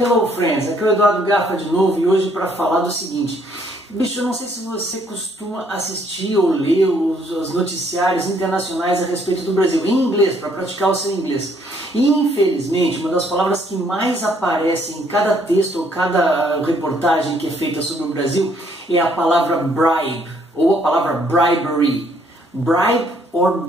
Hello friends, aqui é o Eduardo Garfa de novo e hoje para falar do seguinte. Bicho, eu não sei se você costuma assistir ou ler os, os noticiários internacionais a respeito do Brasil em inglês, para praticar o seu inglês. E infelizmente, uma das palavras que mais aparecem em cada texto ou cada reportagem que é feita sobre o Brasil é a palavra bribe ou a palavra bribery. Bribe or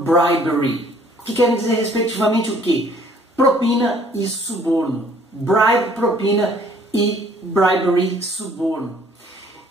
bribery. Que querem dizer respectivamente o que? Propina e suborno bribe, propina e bribery, suborno.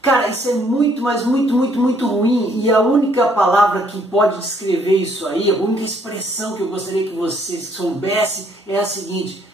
Cara, isso é muito, mas muito, muito, muito ruim. E a única palavra que pode descrever isso aí, a única expressão que eu gostaria que você soubesse é a seguinte: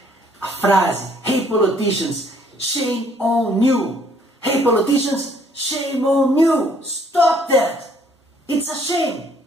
a frase: Hey politicians, shame on you. Hey politicians, shame on you. Stop that. It's a shame.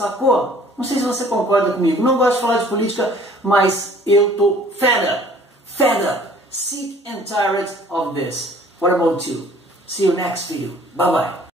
Sacou? Não sei se você concorda comigo. Não gosto de falar de política, mas eu tô fed up sick and tired of this. What about you? See you next video. Bye bye.